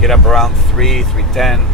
Get up around three, three ten.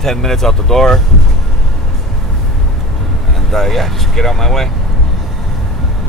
Ten minutes out the door, and uh, yeah, just get on my way.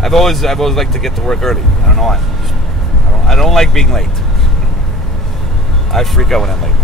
I've always, I've always liked to get to work early. I don't know why. I don't, I don't like being late. I freak out when I'm late.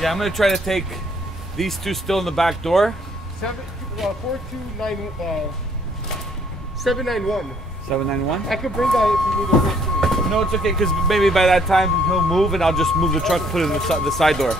Yeah, I'm gonna try to take these two still in the back door. Seven, uh, four two nine, uh, seven nine one. Seven nine one. I could bring that if you need a list. No, it's okay because maybe by that time he'll move and I'll just move the truck, put it in the, the side door.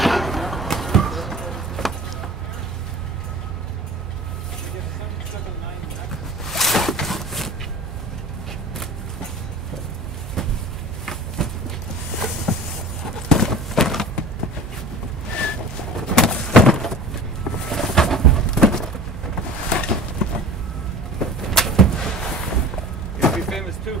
You'll be famous too.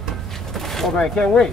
Oh man, I can't wait.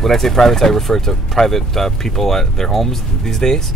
When I say private, I refer to private uh, people at their homes these days.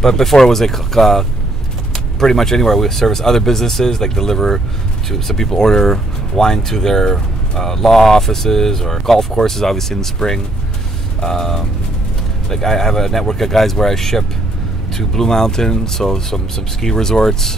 But before it was like uh, pretty much anywhere. We service other businesses, like deliver to some people order wine to their uh, law offices or golf courses, obviously in the spring. Um, like I have a network of guys where I ship to Blue Mountain, so some some ski resorts,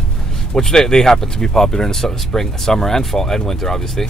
which they, they happen to be popular in spring, summer, and fall and winter, obviously.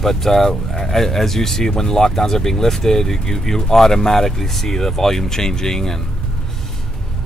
But uh, as you see, when lockdowns are being lifted, you, you automatically see the volume changing, and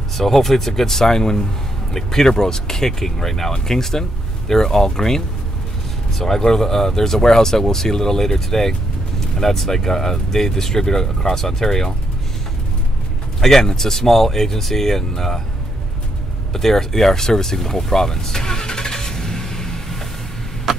so hopefully it's a good sign when like Peterborough's kicking right now in Kingston. They're all green. So I go to the, uh, there's a warehouse that we'll see a little later today, and that's like they distribute across Ontario. Again, it's a small agency, and uh, but they are they are servicing the whole province.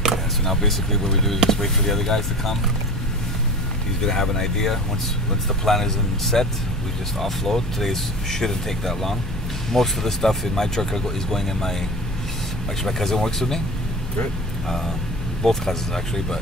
Yeah, so now basically what we do is just wait for the other guys to come. He's gonna have an idea. Once once the plan is in set, we just offload. Today's shouldn't take that long. Most of the stuff in my truck go- is going in my. Actually, my cousin works with me. Good. Uh, both cousins actually, but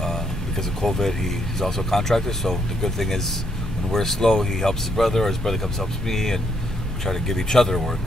uh, because of COVID, he, he's also a contractor. So the good thing is, when we're slow, he helps his brother, or his brother comes helps me, and we try to give each other work.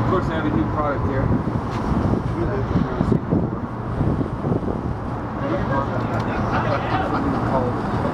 Of course, I have a new product here.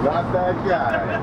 Not that guy.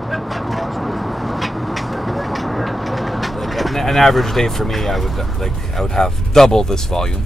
Like an, an average day for me, I would like I would have double this volume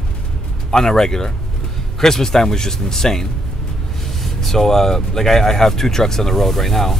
on a regular. Christmas time was just insane. So uh, like I, I have two trucks on the road right now.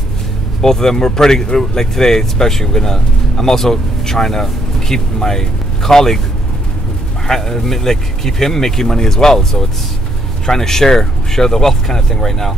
Both of them were pretty like today, especially. We're gonna. I'm also trying to keep my colleague like keep him making money as well. So it's trying to share share the wealth kind of thing right now.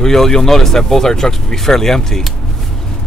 You'll you'll notice that both our trucks would be fairly empty,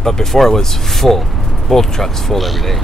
but before it was full. Both trucks full every day.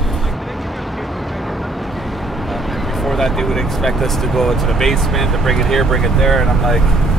Uh, before that, they would expect us to go into the basement, to bring it here, bring it there, and I'm like,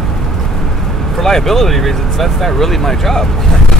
for liability reasons, that's not really my job.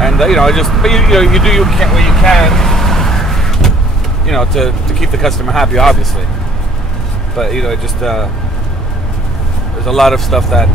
And uh, you know, I just, but you, you know, you do you can what you can, you know, to, to keep the customer happy, obviously. But you know, it just uh, there's a lot of stuff that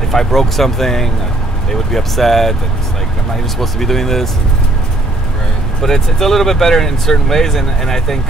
if I broke something, uh, they would be upset. And it's like, am I even supposed to be doing this? Right. But it's it's a little bit better in certain ways, and and I think,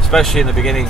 especially in the beginning,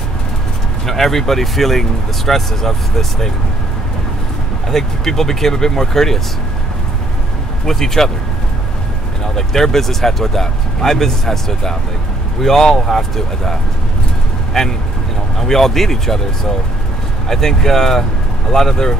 you know, everybody feeling the stresses of this thing. I think people became a bit more courteous with each other. You know, like their business had to adapt. My business has to adapt. Like we all have to adapt, and you know, and we all need each other. So I think uh, a lot of the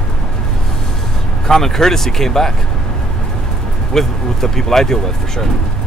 common courtesy came back with with the people I deal with for sure.